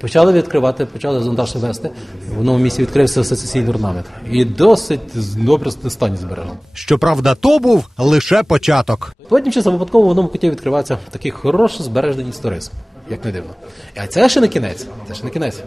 Почали відкривати, почали зондаж вести. В новому місці відкрився сецесійний орнамент. І досить добре стані збережено. Щоправда, то був лише початок. Потім часом випадково в одному куті відкривається такий хороший збережений історизм, як не дивно. А це ще не кінець. Це ще не кінець.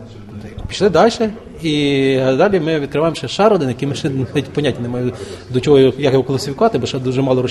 Пішли далі, і далі ми відкриваємо ще шар один, який ми ще навіть поняття не маємо до чого як його класифікувати, бо ще дуже мало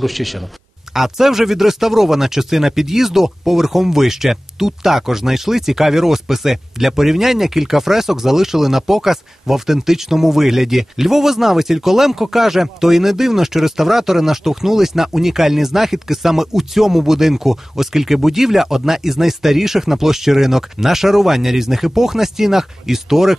розчищено. А це вже відреставрована частина під'їзду поверхом вище. Тут також знайшли цікаві розписи. Для порівняння кілька фресок залишили на показ в автентичному вигляді. Львовознавець Ілько Лемко каже, то і не дивно, що реставратори наштовхнулись на унікальні знахідки саме у цьому будинку, оскільки будівля одна із найстаріших на площі ринок. Нашарування різних епох на стінах історик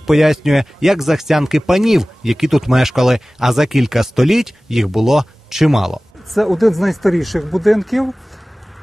пояснює, як захсянки панів, які тут мешкали. А за кілька століть їх було чимало. Це один з найстаріших будинків.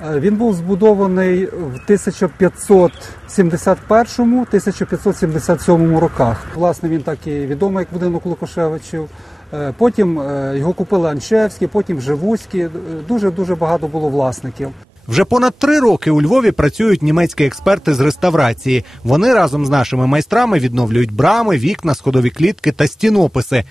Е, Він був збудований в 1571-1577 роках. Власне, він так і відомий як будинок Лукашевичів. Е, Потім е, його купили Анчевські, потім Живуські. Дуже дуже багато було власників. Вже понад три роки у Львові працюють німецькі експерти з реставрації. Вони разом з нашими майстрами відновлюють брами, вікна, сходові клітки та стінописи.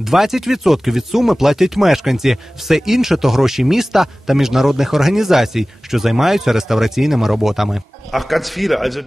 20% від суми платять мешканці. Все інше то гроші міста та міжнародних організацій, що займаються реставраційними роботами.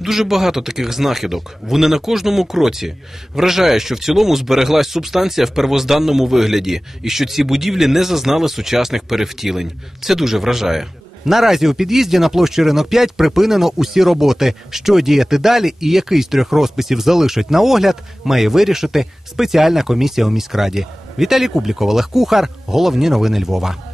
Дуже багато таких знахідок. Вони на кожному кроці. Вражає, що в цілому збереглась субстанція в первозданному вигляді, і що ці будівлі не зазнали сучасних перевтілень. Це дуже вражає. Наразі у під'їзді на площі ринок 5 припинено усі роботи. Що діяти далі і який з трьох розписів залишать на огляд, має вирішити спеціальна комісія у міськраді. Віталій Кубліков, Олег Кухар. Головні новини Львова.